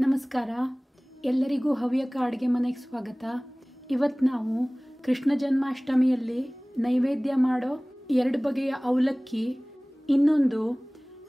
ನಮಸ್ಕಾರ. ಎಲ್ಲರಿಗೂ ಹವ್ಯಕ ಅಡುಗೆ ಮನೆಗೆ ಸ್ವಾಗತ. ಇವತ್ತು ನಾವು ಕೃಷ್ಣ ಜನ್ಮಾಷ್ಟಮಿಯಲ್ಲಿ ನೈವೇದ್ಯ ಮಾಡೋ ಎರಡು ಬಗೆಯ ಅವಲಕ್ಕಿ, ಇನ್ನೊಂದು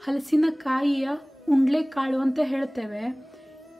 ಹಲಸಿನಕಾಯಿಯ ಉಂಡ್ಲೆ ಕಾಳು ಅಂತ ಹೇಳ್ತೇವೆ.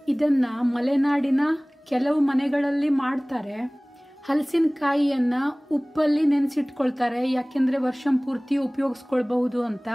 ಇದನ್ನು ಮಲೆನಾಡಿನ ಕೆಲವು ಮನೆಗಳಲ್ಲಿ ಮಾಡ್ತಾರೆ. ಹಲಸಿನಕಾಯಿಯನ್ನು ಉಪ್ಪಲ್ಲಿ ನೆನೆಸಿಟ್ಕೊಳ್ತಾರೆ. ಯಾಕೆಂದರೆ ವರ್ಷ ಪೂರ್ತಿ ಉಪಯೋಗಿಸ್ಕೊಳ್ಬಹುದು ಅಂತ.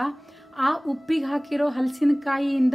ಆ ಉಪ್ಪಿಗೆ ಹಾಕಿರೋ ಹಲಸಿನಕಾಯಿಯಿಂದ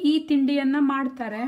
ಈ ತಿಂಡಿಯನ್ನು ಮಾಡ್ತಾರೆ.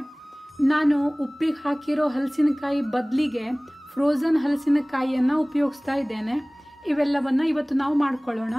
ನಾನು ಉಪ್ಪಿಗೆ ಹಾಕಿರೋ ಹಲಸಿನಕಾಯಿ ಬದಲಿಗೆ ಫ್ರೋಝನ್ ಹಲಸಿನಕಾಯಿಯನ್ನು ಉಪಯೋಗಿಸ್ತಾ ಇದ್ದೇನೆ. ಇವೆಲ್ಲವನ್ನು ಇವತ್ತು ನಾವು ಮಾಡ್ಕೊಳ್ಳೋಣ.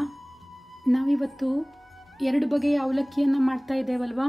ನಾವಿವತ್ತು ಎರಡು ಬಗೆಯ ಅವಲಕ್ಕಿಯನ್ನು ಮಾಡ್ತಾ ಇದ್ದೇವಲ್ವಾ?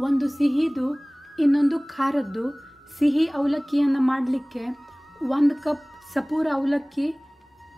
ಒಂದು ಸಿಹಿದು, ಇನ್ನೊಂದು ಖಾರದ್ದು. ಸಿಹಿ ಅವಲಕ್ಕಿಯನ್ನು ಮಾಡಲಿಕ್ಕೆ ಒಂದು ಕಪ್ ಸಪೂರ ಅವಲಕ್ಕಿ,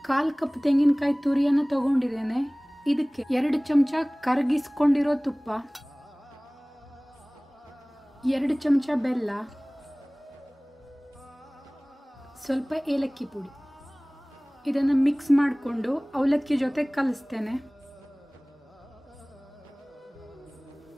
ಕಾಲು ಕಪ್ ತೆಂಗಿನಕಾಯಿ ತುರಿಯನ್ನು ತಗೊಂಡಿದ್ದೇನೆ. ಇದಕ್ಕೆ ಎರಡು ಚಮಚ ಕರಗಿಸ್ಕೊಂಡಿರೋ ತುಪ್ಪ, ಎರಡು ಚಮಚ ಬೆಲ್ಲ, ಸ್ವಲ್ಪ ಏಲಕ್ಕಿ ಪುಡಿ. ಇದನ್ನು ಮಿಕ್ಸ್ ಮಾಡಿಕೊಂಡು ಅವಲಕ್ಕಿ ಜೊತೆ ಕಲಿಸ್ತೇನೆ.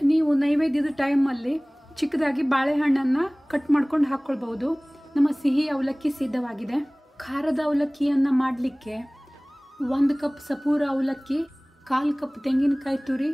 ನೀವು ನೈವೇದ್ಯದ ಟೈಮಲ್ಲಿ ಚಿಕ್ಕದಾಗಿ ಬಾಳೆಹಣ್ಣನ್ನು ಕಟ್ ಮಾಡ್ಕೊಂಡು ಹಾಕ್ಕೊಳ್ಬಹುದು ನಮ್ಮ ಸಿಹಿ ಅವಲಕ್ಕಿ ಸಿದ್ಧವಾಗಿದೆ. ಖಾರದ ಅವಲಕ್ಕಿಯನ್ನು ಮಾಡಲಿಕ್ಕೆ ಒಂದು ಕಪ್ ಸಪೂರ ಅವಲಕ್ಕಿ, ಕಾಲು ಕಪ್ ತೆಂಗಿನಕಾಯಿ ತುರಿ,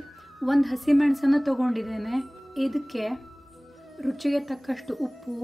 ಒಂದು ಹಸಿಮೆಣಸನ್ನು ತಗೊಂಡಿದ್ದೇನೆ. ಇದಕ್ಕೆ ರುಚಿಗೆ ತಕ್ಕಷ್ಟು ಉಪ್ಪು,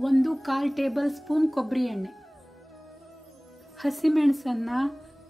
ಒಂದು ಕಾಲು ಟೇಬಲ್ ಸ್ಪೂನ್ ಕೊಬ್ಬರಿ ಎಣ್ಣೆ. ಹಸಿಮೆಣಸನ್ನು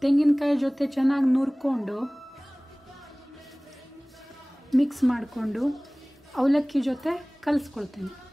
ತೆಂಗಿನಕಾಯಿ ಜೊತೆ ಚೆನ್ನಾಗಿ ನುರ್ಕೊಂಡು ಮಿಕ್ಸ್ ಮಾಡಿಕೊಂಡು ಅವಲಕ್ಕಿ ಜೊತೆ ಕಲಿಸ್ಕೊಳ್ತೇನೆ.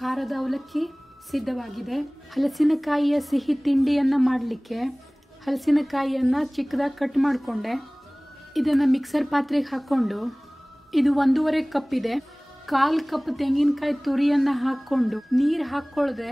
ಖಾರದ ಅವಲಕ್ಕಿ ಸಿದ್ಧವಾಗಿದೆ. ಹಲಸಿನಕಾಯಿಯ ಸಿಹಿ ತಿಂಡಿಯನ್ನು ಮಾಡಲಿಕ್ಕೆ ಹಲಸಿನಕಾಯಿಯನ್ನು ಚಿಕ್ಕದಾಗಿ ಕಟ್ ಮಾಡಿಕೊಂಡೆ. ಇದನ್ನು ಮಿಕ್ಸರ್ ಪಾತ್ರೆಗೆ ಹಾಕ್ಕೊಂಡು ಇದು ಒಂದೂವರೆ ಕಪ್ ಇದೆ. ಕಾಲು ಕಪ್ ತೆಂಗಿನಕಾಯಿ ತುರಿಯನ್ನು ಹಾಕ್ಕೊಂಡು ನೀರು ಹಾಕ್ಕೊಳ್ಳದೆ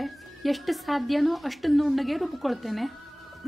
ಎಷ್ಟು ಸಾಧ್ಯನೋ ಅಷ್ಟು ನುಣ್ಣಗೆ ರುಬ್ಕೊಳ್ತೇನೆ.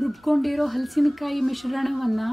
ರುಬ್ಕೊಂಡಿರೋ ಹಲಸಿನಕಾಯಿ ಮಿಶ್ರಣವನ್ನು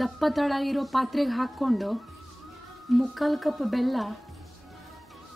ದಪ್ಪ ತಳ ಇರೋ ಪಾತ್ರೆಗೆ ಹಾಕ್ಕೊಂಡು ಮುಕ್ಕಾಲು ಕಪ್ ಬೆಲ್ಲ,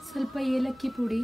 ಸ್ವಲ್ಪ ಏಲಕ್ಕಿ ಪುಡಿ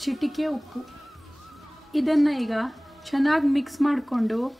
ಚಿಟಿಕೆ ಉಪ್ಪು. ಇದನ್ನು ಈಗ ಚೆನ್ನಾಗಿ ಮಿಕ್ಸ್ ಮಾಡಿಕೊಂಡು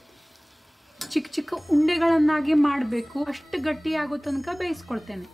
ಚಿಕ್ಕ ಚಿಕ್ಕ ಉಂಡೆಗಳನ್ನಾಗಿ ಮಾಡಬೇಕು. ಅಷ್ಟು ಗಟ್ಟಿಯಾಗೋ ತನಕ ಬೇಯಿಸ್ಕೊಳ್ತೇನೆ.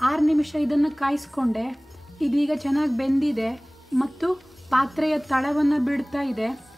ಆರು ನಿಮಿಷ ಇದನ್ನು ಕಾಯಿಸ್ಕೊಂಡೆ. ಇದೀಗ ಚೆನ್ನಾಗಿ ಬೆಂದಿದೆ ಮತ್ತು ಪಾತ್ರೆಯ ತಳವನ್ನು ಬಿಡ್ತಾ ಇದೆ.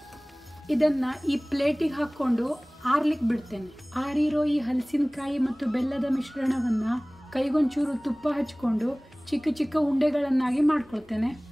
ಇದನ್ನು ಈ ಪ್ಲೇಟಿಗೆ ಹಾಕ್ಕೊಂಡು ಆರ್ಲಿಕ್ಕೆ ಬಿಡ್ತೇನೆ. ಆರಿರೋ ಈ ಹಲಸಿನಕಾಯಿ ಮತ್ತು ಬೆಲ್ಲದ ಮಿಶ್ರಣವನ್ನು ಕೈಗೊಂಚೂರು ತುಪ್ಪ ಹಚ್ಕೊಂಡು ಚಿಕ್ಕ ಚಿಕ್ಕ ಉಂಡೆಗಳನ್ನಾಗಿ ಮಾಡ್ಕೊಳ್ತೇನೆ.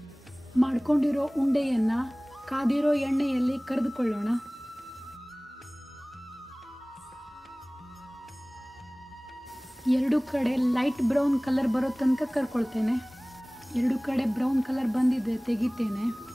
ಮಾಡ್ಕೊಂಡಿರೋ ಉಂಡೆಯನ್ನು ಕಾದಿರೋ ಎಣ್ಣೆಯಲ್ಲಿ ಕರೆದುಕೊಳ್ಳೋಣ. ಎರಡು ಕಡೆ ಲೈಟ್ ಬ್ರೌನ್ ಕಲರ್ ಬರೋ ತನಕ ಕರ್ಕೊಳ್ತೇನೆ. ಎರಡು ಕಡೆ ಬ್ರೌನ್ ಕಲರ್ ಬಂದಿದೆ, ತೆಗಿತೇನೆ.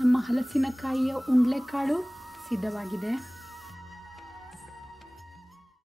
ನಮ್ಮ ಹಲಸಿನಕಾಯಿಯ ಉಂಡ್ಲೆಕಾಳು ಸಿದ್ಧವಾಗಿದೆ.